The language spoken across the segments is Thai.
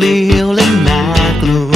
ปลี่ยวและน่ากลัว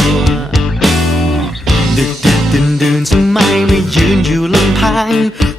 ดึกดึกดื่นดื่นทำไมไม่ยืนอยู่ลำพัง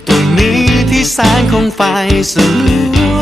ตรงนี้ที่แสงของไฟสลัว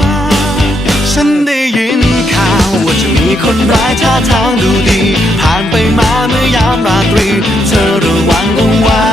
ฉันได้ยินข่าว ว่าจะมีคนร้ายท่าทางดูดี ผ่านไปมาเมื่อยามราตรี เธอระวังเอาไว้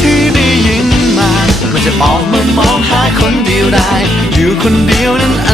ที่ได้ยินมา มันจะออกมามองหาคนเดียวได้ อยู่คนเดียวนั้น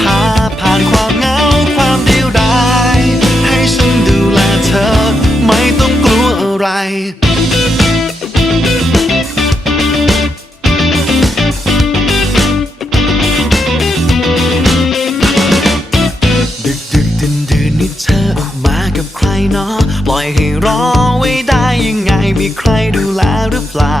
นี่เธอออกมากับใครเนาะปล่อยให้รอไว้ได้ยังไง มีใครดูแลหรือเปล่า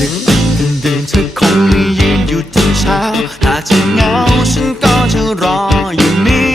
ดึกดึกดื่นดื่นเธอคงไม่ยืนอยู่จนเช้า ถ้าจะเหงาฉันก็จะรออยู่นี่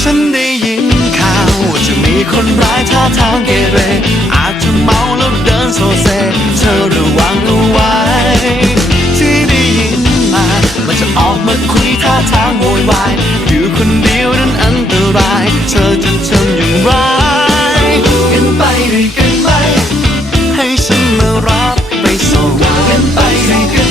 ฉันได้ยินข่าวว่าจะมีคนร้ายท่าทางเกเรอาจจะเมาแล้วเดินโซเซ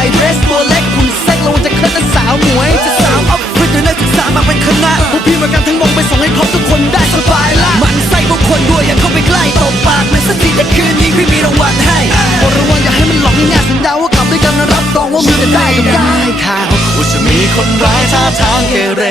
สวยเขาใส่เดรสตัวเล็กหุ่นเซ็กระวังจะเคลื่อนสาวหมวย จะสาวออฟฟิศหรือนักศึกษามาเป็นคณะพวกพี่มากันทั้งวงไปส่งให้ครบทุกคนได้สบายละมันไส้พวกคนด้วยอย่าเข้าไปใกล้ตบปากในสักทีแต่คืนนี้พี่มีรางวัลให้รดระวังอย่าให้มันหลอกง่ายๆสัญญาว่ากลับด้วยกันนะรับรองว่ามึงจะได้กับได้ข่าวว่าจะมีคนร้ายท่าทางเกเร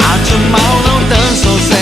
อาจจะเมาแล้วเดินโซ่